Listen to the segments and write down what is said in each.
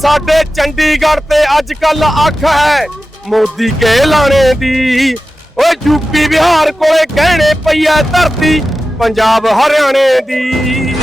ਸਾਡੇ ਚੰਡੀਗੜ੍ਹ ਤੇ ਅੱਜ ਕੱਲ ਅੱਖ ਹੈ ਮੋਦੀ ਕੇ ਲਾਣੇ ਦੀ। ਓਏ ਯੂਪੀ ਬਿਹਾਰ ਕੋਲੇ ਗਹਿਣੇ ਪਈ ਐ ਧਰਤੀ, ਪੰਜਾਬ ਹਰਿਆਣੇ ਦੀ।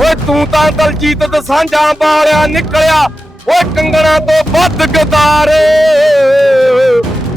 ਓਏ ਤੂੰ ਤਾਂ ਦਲਜੀਤ ਦਸਾਂਝਾਂ ਵਾਲਿਆ ਨਿਕਲਿਆ ਓਏ ਕੰਗਣਾ ਤੋਂ ਵੱਧ ਗਦਾਰ।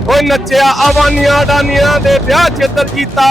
ਓਏ ਨੱਚਿਆ ਅਵਾਨੀਆਂ ਡਾਨੀਆਂ ਦੇ ਵਿਆਹ 'ਚ ਦਲਜੀਤਾ।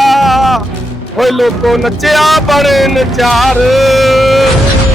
ਓਏ ਲੋਕੋ ਨੱਚਿਆ ਬਣੇ ਨਚਾਰ।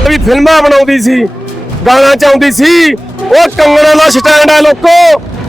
ਵੀ ਫਿਲਮਾਂ ਬਣਾਉਂਦੀ ਸੀ। ਗਾਣਾ ਚਾਉਂਦੀ ਸੀ। ਉਹ ਕੰਗਣਾ ਦਾ ਸਟੈਂਡ ਹੈ ਲੋਕੋ।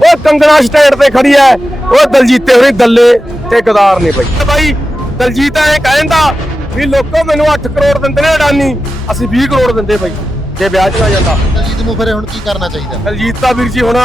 ਉਹ ਕੰਗਣਾ ਸਟੈਂਡ ਤੇ ਖੜੀ ਹੈ। ਉਹ ਦਲਜੀਤੇ ਹੋਰੀ ਦੱਲੇ ਤੇ ਗਦਾਰ ਨੇ ਬਾਈ। ਬਾਈ ਦਲਜੀਤ ਐ ਕਹਿੰਦਾ ਵੀ ਲੋਕੋ ਮੈਨੂੰ 8 ਕਰੋੜ ਦਿੰਦੇ ਨੇ ਅਡਾਨੀ। ਅਸੀਂ 20 ਕਰੋੜ ਦਿੰਦੇ ਬਾਈ। ਜੇ ਵਿਆਹ ਚ ਆ ਜਾਂਦਾ। ਦਲਜੀਤ ਨੂੰ ਫਿਰ ਹੁਣ ਕੀ ਕਰਨਾ ਚਾਹੀਦਾ? ਦਲਜੀਤ ਦਾ ਵੀਰ ਜੀ ਹੁਣ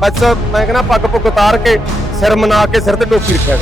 ਬਸ ਮੈਂ ਕਹਿੰਦਾ ਪੱਗ ਪੁੱਗ ਉਤਾਰ ਕੇ ਸਿਰ ਮਨਾ ਕੇ ਸਿਰ ਤੇ ਟੋਪੀ ਰੱਖਿਆ।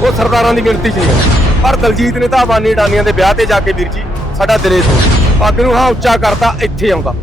ਉਹ ਸਰਦਾਰਾਂ ਦੀ ਗਿਣਤੀ ਚ ਨਹੀਂ ਪਰ ਦਲਜੀਤ ਨੇ ਤਾਂ ਅਬਾਨੀ ਡਾਨੀਆਂ ਦੇ ਵਿਆਹ ਤੇ ਜਾ ਕੇ ਵੀਰ ਜੀ ਸਾਡਾ ਦਿਲੇ ਤੋਂ। ਪੱਗ ਨੂੰ ਹਾਂ ਉੱਚਾ ਕਰਤਾ ਇੱਥੇ ਆਉਂਦਾ।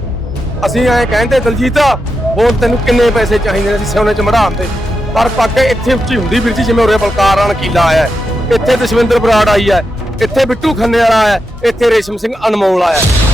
ਅਸੀਂ ਐਂ ਕਹਿੰਦੇ ਦਲਜੀਤ ਬੋਲ ਤੈਨੂੰ ਕਿੰਨੇ ਪੈਸੇ ਚਾਹੀਦੇ ਨੇ? ਅਸੀਂ ਸੋਨੇ ਚ ਮੜਾਉਣ ਤੇ। ਪਰ ਪੱਗ ਇੱਥੇ ਉੱਚੀ ਹੁੰਦੀ ਵੀਰ ਜੀ ਜਿਵੇਂ ਉਰੇ ਬਲਕਾਰ ਰਾਣ ਕੀਲਾ ਆਇਆ ਹੈ। ਇੱਥੇ ਦਸ਼ਵਿੰਦਰ ਬਰਾੜ ਆਈ ਹੈ। ਇੱਥੇ ਬਿੱਟੂ ਖੰਨੇ ਵਾਲਾ ਆਇਆ ਹੈ, ਇੱਥੇ ਰੇਸ਼ਮ ਸਿੰਘ ਅਨਮੋਲ ਆਇਆ ਹੈ।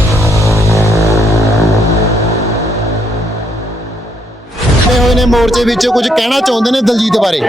ਆਏ ਹੋਏ ਨੇ ਮੋਰਚੇ ਵਿੱਚ ਕੁਝ ਕਹਿਣਾ ਚਾਹੁੰਦੇ ਨੇ ਦਲਜੀਤ ਬਾਰੇ?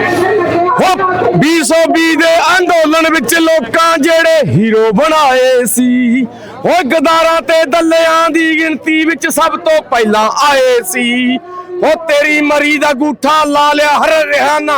ਹੋ 220 ਦੇ ਅੰਦੋਲਨ ਵਿੱਚ ਲੋਕਾਂ ਜਿਹੜੇ ਹੀਰੋ ਬਣਾਏ ਸੀ। ਉਹ ਗਦਾਰਾਂ ਤੇ ਦੱਲਿਆਂ ਦੀ ਗਿਣਤੀ ਵਿੱਚ ਸਭ ਤੋਂ ਪਹਿਲਾਂ ਆਏ ਸੀ। ਉਹ ਤੇਰੀ ਮਰੀ ਦਾ ਗੂਠਾ ਲਾ ਲਿਆ ਹਰ ਰਿਹਾਨਾ।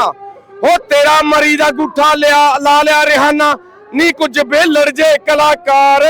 ਉਹ ਤੇਰਾ ਮਰੀ ਦਾ ਗੂਠਾ ਲਿਆ, ਲਾ ਲਿਆ ਰਿਹਾਨਾ। ਨੀ ਕੁਝ ਬੇਲੜ ਜੇ ਕਲਾਕਾਰ।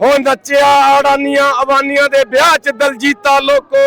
ਹੋ ਨੱਚਿਆ ਅੜਾਨੀਆਂ ਅਵਾਨੀਆਂ ਦੇ ਵਿਆਹ ਚ ਦਲਜੀਤਾ ਲੋਕੋ।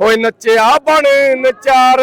ਹੋਏ ਨੱਚਿਆ ਬਣੇ ਨਚਾਰ।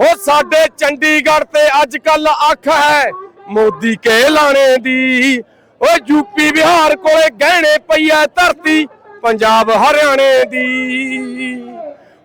ਹੋ ਸਾਡੇ ਚੰਡੀਗੜ੍ਹ ਤੇ ਅੱਜ ਕੱਲ ਅੱਖ ਹੈ ਮੋਦੀ ਕੇ ਲਾਣੇ ਦੀ। ਓ ਯੂਪੀ ਬਿਹਾਰ ਕੋਲੇ ਗਹਿਣੇ ਪਈ ਐ ਧਰਤੀ, ਪੰਜਾਬ ਹਰਿਆਣੇ ਦੀ।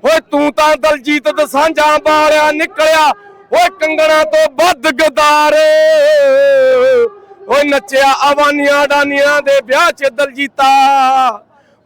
ਓਏ ਤੂੰ ਤਾਂ ਦਲਜੀਤ ਦਸਾਂਝਾਂ ਵਾਲਿਆ ਨਿਕਲਿਆ, ਓਏ ਕੰਗਣਾ ਤੋਂ ਵੱਧ ਗਦਾਰ। ਓਏ ਨੱਚਿਆ ਅਵਾਨੀਆਂ ਡਾਨੀਆਂ ਦੇ ਵਿਆਹ 'ਚ ਦਲਜੀਤਾ,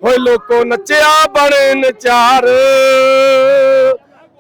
ਓਏ ਲੋਕੋ ਨੱਚਿਆ ਬਣੇ ਨਚਾਰ।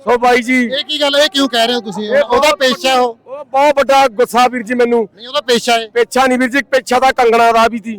ਸੋ ਬਾਈ ਜੀ। ਇਹ ਕੀ ਗੱਲ ਇਹ ਕਿਉਂ ਕਹਿ ਰਹੇ ਹੋ ਤੁਸੀਂ? ਉਹਦਾ ਪੇਸ਼ਾ ਉਹ। ਉਹ ਬਹੁਤ ਵੱਡਾ ਗੁੱਸਾ ਵੀਰ ਜੀ ਮੈਨੂੰ। ਨਹੀਂ ਉਹਦਾ ਪੇਸ਼ਾ ਹੈ ਪੇਛਾ ਨਹੀਂ ਵੀਰ ਜੀ ਪੇਛਾ ਤਾਂ ਕੰਗਣਾ ਦਾ ਵੀ ਸੀ।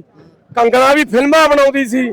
ਕੰਗਣਾ ਵੀ ਫਿਲਮਾਂ ਬਣਾਉਂਦੀ ਸੀ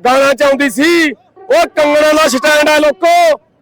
ਗਾਣਾ ਚਾਉਂਦੀ ਸੀ। ਉਹ ਕੰਗਣਾ ਦਾ ਸਟੈਂਡ ਹੈ ਲੋਕੋ।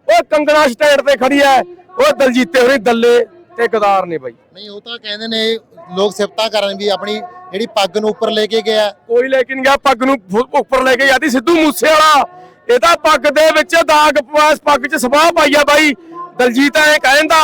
ਉਹ ਕੰਗਣਾ ਸਟੈਂਡ ਤੇ ਖੜੀ ਹੈ ਉਹ ਦਲਜੀਤੇ ਹੋਰੀ ਦੱਲੇ ਤੇ ਗਦਾਰ ਨੇ ਬਾਈ। ਨਹੀਂ ਉਹ ਤਾਂ ਕਹਿੰਦੇ ਨੇ ਲੋਕ ਸਿਫਤਾਂ ਕਰਨ ਵੀ ਆਪਣੀ ਜਿਹੜੀ ਪੱਗ ਨੂੰ ਉੱਪਰ ਲੈ ਕੇ ਗਿਆ। ਕੋਈ ਲੈ ਕੇ ਨਹੀਂ ਗਿਆ ਪੱਗ ਨੂੰ ਉੱਪਰ ਲੈ ਕੇ ਜਾਂਦੀ ਸਿੱਧੂ ਮੂਸੇ ਵਾਲਾ ਇਹ ਤਾਂ ਪੱਗ ਦੇ ਵਿੱਚ ਦਾਗ ਪਾਸ ਪੱਗ 'ਚ ਸਵਾਹ ਪਾਈ ਆ ਬਾਈ। ਦਲਜੀਤ ਐ ਕਹਿੰਦਾ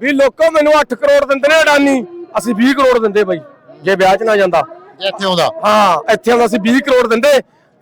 ਵੀ ਲੋਕੋ ਮੈਨੂੰ 8 ਕਰੋੜ ਦਿੰਦੇ ਨੇ ਅਡਾਨੀ ਅਸੀਂ 20 ਕਰੋੜ ਦਿੰਦੇ ਬਾਈ ਜੇ ਵਿਆਹ 'ਚ ਨਾ ਜਾਂਦਾ। ਇੱਥੇ ਆਉਂਦਾ। ਹਾਂ ਇੱਥੇ ਹੁਣ ਅਸੀਂ 20 ਕਰੋੜ ਦਿੰਦੇ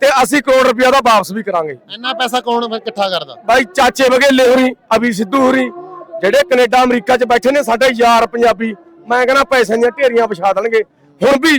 ਤੇ ਅਸੀਂ ਕਰੋੜ ਰੁਪਇਆ ਦਾ ਵਾਪਸ ਵੀ ਕਰਾਂਗੇ। ਇੰਨਾ ਪੈਸਾ ਕੌਣ ਫਿਰ ਇਕੱਠਾ ਕਰਦਾ? ਬਾਈ ਚਾਚੇ ਵਗੇਲੇ ਹੋਰੀ ਅਭੀ ਸਿੱਧੂ ਹੋਰੀ ਜਿਹੜੇ ਕੈਨੇਡਾ ਅਮਰੀਕਾ 'ਚ ਬੈਠੇ ਨੇ ਸਾਡੇ ਯਾਰ ਪੰਜਾਬੀ ਮੈਂ ਕਹਿੰਦਾ ਪੈਸਿਆਂ ਦੀਆਂ ਢੇਰੀਆਂ ਵਿਛਾ ਦੇਣਗੇ। ਹੁਣ ਵੀ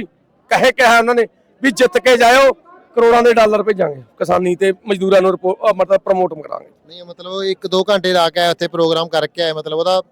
ਕਹੇ ਕਿਹਾ ਉਹਨਾਂ ਨੇ ਵੀ ਜਿੱਤ ਕੇ ਜਾਇਓ ਕਰੋੜਾਂ ਦੇ ਡਾਲਰ ਭੇਜਾਂਗੇ। ਕਿਸਾਨੀ ਤੇ ਮਜ਼ਦੂਰਾਂ ਨੂੰ ਰਿਪੋ- ਅਹ ਮਤਲਬ ਪ੍ਰਮੋਟ ਕਰਾਂਗੇ। ਨਹੀਂ ਮਤਲਬ ਇੱਕ ਦੋ ਘੰਟੇ ਲਾ ਕੇ ਆਇਆ ਉੱਥੇ ਪ੍ਰੋਗਰਾਮ ਕਰਕੇ ਆਇਆ ਮਤਲਬ ਉਹਦਾ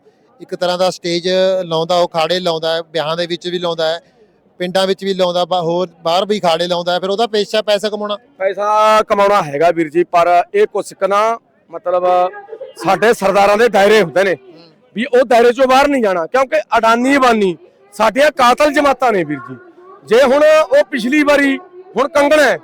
ਇੱਕ ਤਰ੍ਹਾਂ ਦਾ ਸਟੇਜ ਲਾਉਂਦਾ ਉਹ ਖਾੜੇ ਲਾਉਂਦਾ ਹੈ ਵਿਆਹਾਂ ਦੇ ਵਿੱਚ ਵੀ ਲਾਉਂਦਾ ਹੈ ਪਿੰਡਾਂ ਵਿੱਚ ਵੀ ਲਾਉਂਦਾ ਬਾ- ਹੋਰ ਬਾਹਰ ਵੀ ਖਾੜੇ ਲਾਉਂਦਾ ਹੈ ਫਿਰ ਉਹਦਾ ਪੇਸ਼ਾ ਪੈਸਾ ਕਮਾਉਣਾ। ਪੈਸਾ ਕਮਾਉਣਾ ਹੈਗਾ ਵੀਰ ਜੀ ਪਰ ਇਹ ਕੁਛ ਕੁ ਨਾ ਮਤਲਬ ਸਾਡੇ ਸਰਦਾਰਾਂ ਦੇ ਦਾਇਰੇ ਹੁੰਦੇ ਨੇ ਵੀ ਉਹ ਦਾਇਰੇ ਚੋਂ ਬਾਹਰ ਨਹੀਂ ਜਾਣਾ ਕਿਉਂਕਿ ਅਡਾਨੀ ਬਾਨੀ ਸਾਡੀਆਂ ਕਾਤਲ ਜਮਾਤਾਂ ਨੇ ਵੀਰ ਜੀ। ਜੇ ਹੁਣ ਉਹ ਪਿਛਲੀ ਵਾਰੀ ਹੁਣ ਕੰਗਣਾ ਹੈ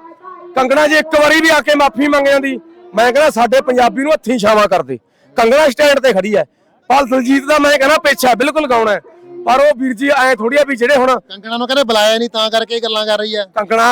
ਕੰਗਣਾ ਜੇ ਇੱਕ ਵਾਰੀ ਵੀ ਆ ਕੇ ਮਾਫੀ ਮੰਗ ਜਾਂਦੀ। ਮੈਂ ਕਹਿੰਦਾ ਸਾਡੇ ਪੰਜਾਬੀ ਨੂੰ ਹੱਥੀਂ ਛਾਵਾਂ ਕਰਦੇ ਕੰਗਣਾ ਸਟੈਂਡ ਤੇ ਖੜੀ ਹੈ ਪਰ ਦਲਜੀਤ ਦਾ ਮੈਂ ਕਹਿੰਦਾ ਪੇਛਾ ਬਿਲਕੁਲ ਗਾਉਣਾ ਹੈ ਪਰ ਉਹ ਵੀਰ ਜੀ ਐ ਥੋੜੀ ਆ ਵੀ ਜਿਹੜੇ ਹੁਣ ਕੰਗਣਾ ਨੂੰ ਕਹਿੰਦੇ ਬੁਲਾਇਆ ਨਹੀਂ ਤਾਂ ਕਰਕੇ ਇਹ ਗੱਲਾਂ ਕਰ ਰਹੀ ਹੈ ਕੰਗਣਾ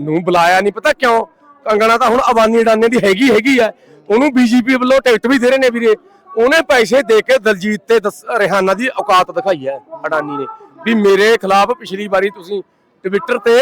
ਨੂੰ ਬੁਲਾਇਆ ਨਹੀਂ ਪਤਾ ਕਿਉਂ? ਕੰਗਣਾ ਤਾਂ ਹੁਣ ਅਬਾਨੀ ਅਡਾਨੇ ਦੀ ਹੈਗੀ ਹੈਗੀ ਆ ਉਹਨੂੰ ਬੀਜੇਪੀ ਵੱਲੋਂ ਟਿਕਟ ਵੀ ਦੇ ਰਹੇ ਨੇ ਵੀਰੇ। ਉਹਨੇ ਪੈਸੇ ਦੇ ਕੇ ਦਲਜੀਤ ਤੇ ਰਿਹਾਨਾ ਦੀ ਔਕਾਤ ਦਿਖਾਈ ਹੈ ਅਡਾਨੀ ਨੇ। ਵੀ ਮੇਰੇ ਖਿਲਾਫ ਪਿਛਲੀ ਵਾਰੀ ਤੁਸੀਂ ਟਵਿੱਟਰ ਤੇ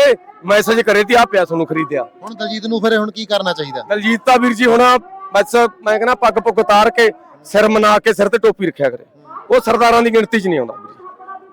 ਮੈਸੇਜ ਕਰੇ ਤੇ ਆ ਪਿਆ ਤੁਹਾਨੂੰ ਖਰੀਦਿਆ। ਹੁਣ ਦਲਜੀਤ ਨੂੰ ਫਿਰ ਹੁਣ ਕੀ ਕਰਨਾ ਚਾਹੀਦਾ? ਦਲਜੀਤ ਤਾਂ ਵੀਰ ਜੀ ਹੁਣ ਬਸ ਮੈਂ ਕਹਿੰਦਾ ਪੱਗ ਪੁੱਗ ਉਤਾਰ ਕੇ ਸਿਰ ਮਨਾ ਕੇ ਸਿਰ ਤੇ ਟੋਪੀ ਰੱਖਿਆ ਕਰੇ। ਉਹ ਸਰਦਾਰਾਂ ਦੀ ਗਿਣਤੀ 'ਚ ਨਹੀਂ ਆਉਂਦਾ ਵੀਰ ਜੀ।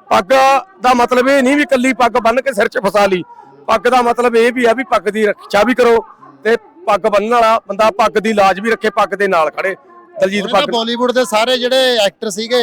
ਪੱਗ ਦਾ ਮਤਲਬ ਇਹ ਨਹੀਂ ਵੀ ਕੱਲੀ ਪੱਗ ਬੰਨ ਕੇ ਸਿਰ 'ਚ ਫਸਾ ਲਈ। ਪੱਗ ਦਾ ਮਤਲਬ ਇਹ ਵੀ ਆ ਵੀ ਪੱਗ ਦੀ ਰੱਖਿਆ ਵੀ ਕਰੋ ਤੇ ਪੱਗ ਬੰਨਣ ਵਾਲਾ ਬੰਦਾ ਪੱਗ ਦੀ ਲਾਜ ਵੀ ਰੱਖੇ ਪੱਗ ਦੇ ਨਾਲ ਖੜੇ। ਦਲਜੀਤ ਪੱਗ ਬਾਲੀਵੁੱਡ ਦੇ ਸਾਰੇ ਜਿਹੜੇ ਐਕਟਰ ਸੀਗੇ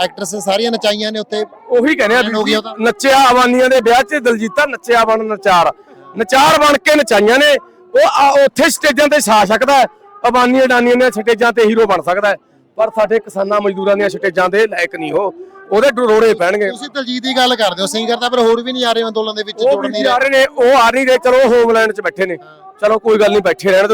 ਐਕਟਰਸ ਸਾਰੀਆਂ ਨਚਾਈਆਂ ਨੇ ਉੱਤੇ। ਉਹੀ ਕਹਿੰਦੇ ਆ ਹੋ ਗਿਆ। ਨੱਚਿਆ ਅਵਾਨੀਆਂ ਦੇ ਵਿਆਹ 'ਚ ਦਲਜੀਤਾ ਨੱਚਿਆ ਬਣ ਨਚਾਰ। ਨਚਾਰ ਬਣ ਕੇ ਨਚਾਈਆਂ ਨੇ। ਉਹ ਆ- ਉੱਥੇ ਸਟੇਜਾਂ ਤੇ ਛਾ ਸਕਦਾ ਹੈ। ਅਵਾਨੀ ਅਡਾਨੀਆਂ ਦੀਆਂ ਸਟੇਜਾਂ ਤੇ ਹੀਰੋ ਬਣ ਸਕਦਾ ਹੈ। ਪਰ ਸਾਡੇ ਕਿਸਾਨਾਂ ਮਜ਼ਦੂਰਾਂ ਦੀਆਂ ਸਟੇਜਾਂ ਦੇ ਲਾਇਕ ਨਹੀਂ ਉਹ। ਉਹਦੇ ਡਰੋੜੇ ਪੈਣਗੇ। ਤੁਸੀਂ ਦਲਜੀਤ ਦੀ ਗੱਲ ਕਰਦੇ ਹੋ ਸਿੰਗਰ ਤਾਂ ਪਰ ਹੋਰ ਵੀ ਨਹੀਂ ਆ ਰਹੇ ਅੰਦੋਲਨ ਦੇ ਵਿੱਚ ਉਹ ਜੁੜ ਵੀ ਨਹੀਂ ਆ ਰਹੇ। ਰਹੇ ਨੇ ਉਹ ਆ ਨਹੀਂ ਰਹੇ ਚਲੋ ਹੋਮਲੈਂਡ 'ਚ ਬੈਠੇ ਨੇ। ਚਲੋ ਕੋਈ ਗੱਲ ਨਹੀਂ ਬੈਠੇ ਰਹਿਣ ਤੇ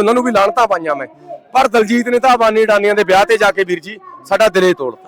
ਉਹਨਾਂ ਨੂੰ ਵੀ ਲਾਹਣਤਾਂ ਪਾਈਆਂ ਮੈਂ। ਪਰ ਦਲਜੀਤ ਨੇ ਤਾਂ ਅਬਾਨੀ ਅਡਾਨੀਆਂ ਦੇ ਵਿਆਹ ਤੇ ਜਾ ਕੇ ਵੀਰ ਜੀ ਸਾਡਾ ਦਿਲੇ ਤੋੜਤਾ।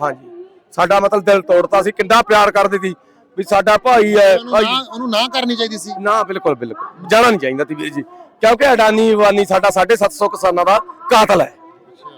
ਹਾਂਜੀ। ਸਾਡਾ ਮਤਲਬ ਦਿਲ ਤੋੜਤਾ ਸੀ ਕਿੰਨਾ ਪਿਆਰ ਕਰਦੇ ਸੀ ਵੀ ਸਾਡਾ ਭਾਈ ਹੈ ਭਾਈ ਨਾ ਉਹਨੂੰ ਨਾ ਕਰਨੀ ਚਾਹੀਦੀ ਸੀ। ਨਾ ਬਿਲਕੁਲ ਬਿਲਕੁਲ। ਜਾਣਾ ਨਹੀਂ ਚਾਹੀਦਾ ਸੀ ਵੀਰ ਜੀ। ਕਿਉਂਕਿ ਅਡਾਨੀ ਵਾਨੀ ਸਾਡਾ 750 ਕਿਸਾਨਾਂ ਦਾ ਕਾਤਲ ਹੈ।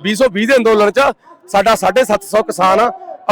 220 ਦੇ ਅੰਦੋਲਨ ਚ ਸਾਡਾ 750 ਕਿਸਾਨ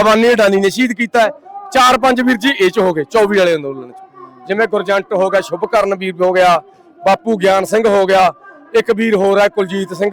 ਅਬਾਨੀ ਅਡਾਨੀ ਨੇ ਸ਼ਹੀਦ ਕੀਤਾ ਹੈ। ਚਾਰ ਪੰਜ ਵੀਰ ਜੀ ਇਹ ਚ ਹੋ ਗਏ 24 ਵਾਲੇ ਅੰਦੋਲਨ ਚ। ਜਿਵੇਂ ਗੁਰਜੰਟ ਹੋ ਗਿਆ ਸ਼ੁਭਕਰਨ ਵੀਰ ਹੋ ਗਿਆ ਬਾਪੂ ਗਿਆਨ ਸਿੰਘ ਹੋ ਗਿਆ ਇੱਕ ਵੀਰ ਹੋਰ ਹੈ ਕੁਲਜੀਤ ਸਿੰਘ।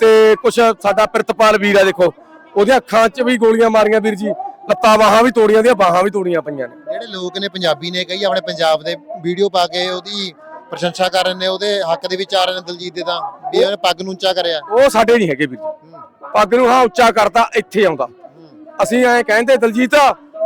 ਤੇ ਕੁਛ ਸਾਡਾ ਪ੍ਰਿਤਪਾਲ ਵੀਰ ਹੈ ਦੇਖੋ। ਉਹਦੀਆਂ ਅੱਖਾਂ 'ਚ ਵੀ ਗੋਲੀਆਂ ਮਾਰੀਆਂ ਵੀਰ ਜੀ ਲੱਤਾਂ ਬਾਹਾਂ ਵੀ ਤੋੜੀਆਂ ਦੀਆਂ ਬਾਹਾਂ ਵੀ ਤੋੜੀਆਂ ਪਈਆਂ ਨੇ। ਜਿਹੜੇ ਲੋਕ ਨੇ ਪੰਜਾਬੀ ਨੇ ਕਈ ਆਪਣੇ ਪੰਜਾਬ ਦੇ ਵੀਡੀਓ ਪਾ ਕੇ ਉਹਦੀ ਪ੍ਰਸ਼ੰਸਾ ਕਰ ਰਹੇ ਨੇ ਉਹਦੇ ਹੱਕ ਦੇ ਵਿੱਚ ਆ ਰਹੇ ਨੇ ਦਲਜੀਤ ਦੇ ਤਾਂ ਵੀ ਇਹਨੇ ਪੱਗ ਨੂੰ ਉੱਚਾ ਕਰਿਆ। ਉਹ ਸਾਡੇ ਨਹੀਂ ਹੈਗੇ ਵੀਰ ਜੀ। ਪੱਗ ਨੂੰ ਹਾਂ ਉੱਚਾ ਕਰਤਾ ਇੱਥੇ ਆਉਂਦਾ। ਅਸੀਂ ਐਂ ਕਹਿੰਦੇ ਦਲਜੀਤ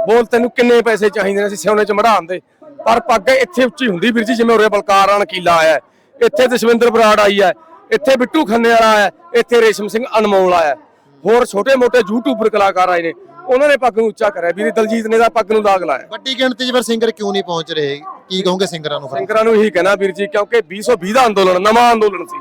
ਬੋਲ ਤੈਨੂੰ ਕਿੰਨੇ ਪੈਸੇ ਚਾਹੀਦੇ ਨੇ ਅਸੀਂ ਸਿਉਨੇ ਚ ਮੜਾਉਣ ਦੇ। ਪਰ ਪੱਗ ਇੱਥੇ ਉੱਚੀ ਹੁੰਦੀ ਵੀਰ ਜੀ ਜਿਵੇਂ ਉਰੇ ਬਲਕਾਰ ਰਾਣ ਕੀਲਾ ਆਇਆ ਇੱਥੇ ਦਸ਼ਵਿੰਦਰ ਬਰਾੜ ਆਈ ਹੈ। ਇੱਥੇ ਬਿੱਟੂ ਖੰਨੇ ਵਾਲਾ ਆਇਆ ਇੱਥੇ ਰੇਸ਼ਮ ਸਿੰਘ ਅਨਮੋਲ ਆਇਆ। ਹੋਰ ਛੋਟੇ ਮੋਟੇ ਯੂਟਿਊਬਰ ਕਲਾਕਾਰ ਆਏ ਨੇ ਉਹਨਾਂ ਨੇ ਪੱਗ ਨੂੰ ਉੱਚਾ ਕਰਿਆ। ਵੀਰ ਦਲਜੀਤ ਨੇ ਤਾਂ ਪੱਗ ਨੂੰ ਦਾਗ ਲਾਇਆ। ਵੱਡੀ ਗਿਣਤੀ 'ਚ ਫਿਰ ਸਿੰਗਰ ਕਿਉਂ ਨਹੀਂ ਪਹੁੰਚ ਰਹੇ? ਕੀ ਕਹੋਗੇ ਸਿੰਗਰਾਂ ਨੂੰ ਫਿਰ? ਸਿੰਗਰਾਂ ਨੂੰ ਇਹੀ ਕਹਿਣਾ ਵੀਰ ਜੀ ਕਿਉਂਕਿ 2020 ਦਾ ਅੰਦੋਲਨ ਨਵਾਂ ਅੰਦੋਲਨ ਸੀ।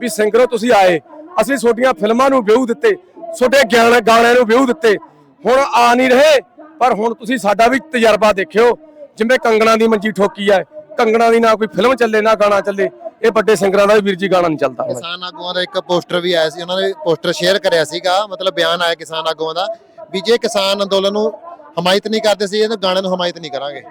ਵੀ ਸਿੰਗਰੋ ਤੁਸੀਂ ਆਏ ਅਸੀਂ ਤੁਹਾਡੀਆਂ ਫਿਲਮਾਂ ਨੂੰ ਵਿਊ ਦਿੱਤੇ ਤੁਹਾਡੇ ਗਿਆਨ ਗਾਣਿਆਂ ਨੂੰ ਵਿਊ ਦਿੱਤੇ। ਹੁਣ ਆ ਨਹੀਂ ਰਹੇ ਪਰ ਹੁਣ ਤੁਸੀਂ ਸਾਡਾ ਵੀ ਤਜਰਬਾ ਦੇਖਿਓ। ਜਿਵੇਂ ਕੰਗਣਾ ਦੀ ਮੰਜੀ ਠੋਕੀ ਹੈ ਕੰਗਣਾ ਦੀ ਨਾ ਕੋਈ ਫਿਲਮ ਚੱਲੇ ਨਾ ਗਾਣਾ ਚੱਲੇ। ਇਹ ਵੱਡੇ ਸਿੰਗਰਾਂ ਦਾ ਵੀ ਵੀਰ ਜੀ ਗਾਣਾ ਨਹੀਂ ਚੱਲਦਾ। ਹੁਣ। ਕਿਸਾਨ ਆਗੂਆਂ ਦਾ ਇੱਕ ਪੋਸਟਰ ਵੀ ਆਇਆ ਸੀ ਉਹਨਾਂ ਨੇ ਪੋਸਟਰ ਸ਼ੇਅਰ ਕਰਿਆ ਸੀਗਾ ਮਤਲਬ ਬਿਆਨ ਆਇਆ ਕਿਸਾਨ ਆਗੂਆਂ ਦਾ ਵੀ ਜੇ ਕਿਸਾਨ ਅੰਦੋਲਨ ਨੂੰ ਹਮਾਇਤ ਨਹੀਂ ਕਰਦੇ ਸੀ ਇਹਨਾਂ ਗਾਣੇ ਨੂੰ ਹਮਾਇਤ ਨਹੀਂ ਕਰਾਂਗੇ।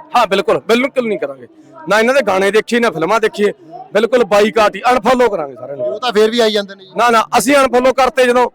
ਹਾਂ ਬਿਲਕੁਲ ਬਿਲਕੁਲ ਨਹੀਂ ਕਰਾਂਗੇ। ਨਾ ਇਹਨਾਂ ਦੇ ਗਾਣੇ ਦੇਖੀਏ ਨਾ ਫਿਲਮਾਂ ਦੇਖੀਏ ਬਿਲਕੁਲ ਬਾਈਕਾਟ ਹੀ ਅਨਫੋਲੋ ਕਰਾਂਗੇ ਸਾਰਿਆਂ ਨੂੰ। ਉਹ ਤਾਂ ਫੇਰ ਵੀ ਆਈ ਜਾਂਦੇ ਨੇ ਜੀ। ਨਾ ਨਾ ਅਸੀਂ ਅਨਫੋਲੋ ਕਰਤੇ ਜਦੋਂ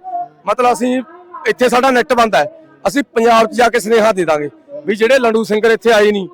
ਮਤਲਬ ਅਸੀਂ ਇੱਥੇ ਸਾਡਾ ਨੈਟ ਬੰਦ ਹੈ ਅਸੀਂ ਪੰਜਾਬ 'ਚ ਜਾ ਕੇ ਸੁਨੇਹਾ ਦੇ ਦਾਂਗੇ ਵੀ ਜਿਹੜੇ ਲੰਡੂ ਸਿੰਗਰ ਇੱਥੇ ਆਏ ਨਹੀਂ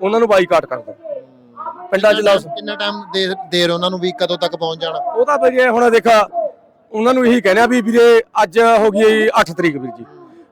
ਉਹਨਾਂ ਨੂੰ ਬਾਈਕਾਟ ਕਰ ਪਿੰਡਾਂ 'ਚ ਲਾਓ ਕਿੰਨਾ ਟਾਈਮ ਦੇ ਦੇ ਰਹੇ ਉਹਨਾਂ ਨੂੰ ਵੀ ਕਦੋਂ ਤੱਕ ਪਹੁੰਚ ਜਾਣਾ? ਉਹ ਤਾਂ ਵੀਰੇ ਹੁਣ ਦੇਖਾ ਉਹਨਾਂ ਨੂੰ ਇਹੀ ਕਹਿੰਦੇ ਆ ਵੀ ਵੀਰੇ ਅੱਜ ਹੋ ਗਈ 8 ਤਰੀਕ ਵੀਰ ਜੀ।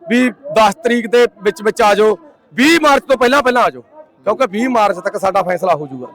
ਵੀ 10 ਤਰੀਕ ਦੇ ਵਿੱਚ ਵਿੱਚ ਆ ਜਾਓ 20 ਮਾਰਚ ਤੋਂ ਪਹਿਲਾਂ ਪਹਿਲਾਂ ਆ ਜਾਓ ਕਿਉਂਕਿ 20 ਮਾਰਚ ਤੱਕ ਸਾਡਾ ਫੈਸਲਾ ਹੋ ਜਾਊਗਾ।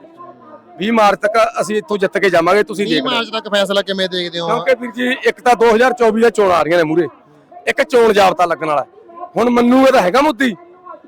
20 ਮਾਰਚ ਤੱਕ ਅਸੀਂ ਇੱਥੋਂ ਜਿੱਤ ਕੇ ਜਾਵਾਂਗੇ ਤੁਸੀਂ 30 ਦੇਖ ਲਓ। ਮਾਰਚ ਤੱਕ ਫੈਸਲਾ ਕਿਵੇਂ ਦੇਖਦੇ ਹੋ? ਕਿਉਂਕਿ ਵੀਰ ਜੀ ਇੱਕ ਤਾਂ 2024 ਦੀਆਂ ਚੋਣਾਂ ਆ ਰਹੀਆਂ ਨੇ ਮੂਰੇ ਇੱਕ ਚੋਣ ਜਾਬਤਾ ਲੱਗਣ ਵਾਲਾ। ਹੁਣ ਮੰਨੂਗਾ ਤਾਂ ਹੈਗਾ ਮੁੱਦੀ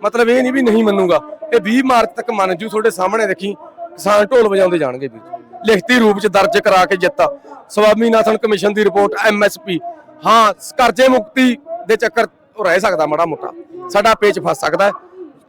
ਮਤਲਬ ਇਹ ਨਹੀਂ ਵੀ ਨਹੀਂ ਮੰਨੂਗਾ ਇਹ 20 ਮਾਰਚ ਤੱਕ ਮੰਨ ਜੂ ਤੁਹਾਡੇ ਸਾਹਮਣੇ ਦੇਖੀ ਕਿਸਾਨ ਢੋਲ ਵਜਾਉਂਦੇ ਜਾਣਗੇ ਵੀਰ। ਲਿਖਤੀ ਰੂਪ ਚ ਦਰਜ ਕਰਾ ਕੇ ਜਿੱਤਾ। ਸਵਾਮੀਨਾਥਨ ਕਮਿਸ਼ਨ ਦੀ ਰਿਪੋਰਟ ਐਮਐਸਪੀ ਹਾਂ ਕਰਜ਼ੇ ਮੁਕਤੀ ਦੇ ਚੱਕਰ ਉਹ ਰਹਿ ਸਕਦਾ ਮਾੜਾ ਮੋਟਾ। ਸਾਡਾ ਪੇਚ ਫਸ ਸਕਦਾ।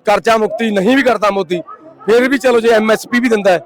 ਕਰਜ਼ਾ ਮੁਕਤੀ ਨਹੀਂ ਵੀ ਕਰਦਾ ਮੋਦੀ ਫਿਰ ਵੀ ਚਲੋ ਜੇ ਐਮਐਸਪੀ ਵੀ ਦਿੰਦਾ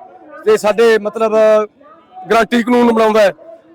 ਤੇ ਸਾਡੇ ਮਤਲਬ ਗਰੰਟੀ ਕਾਨੂੰਨ ਬਣਾਉਂਦਾ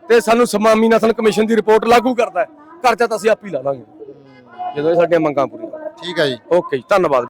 ਤੇ ਸਾਨੂੰ ਸਵਾਮੀਨਾਥਨ ਕਮਿਸ਼ਨ ਦੀ ਰਿਪੋਰਟ ਲਾਗੂ ਕਰਦਾ ਕਰਜ਼ਾ ਤਾਂ ਅਸੀਂ ਆਪ ਹੀ ਲਾ ਲਾਂਗੇ। ਜਦੋਂ ਇਹ ਸਾਡੀਆਂ ਮੰਗਾਂ ਪੂਰੀਆਂ ਠੀਕ ਹੈ ਜੀ। ਓਕੇ ਜੀ ਧੰਨਵਾਦ।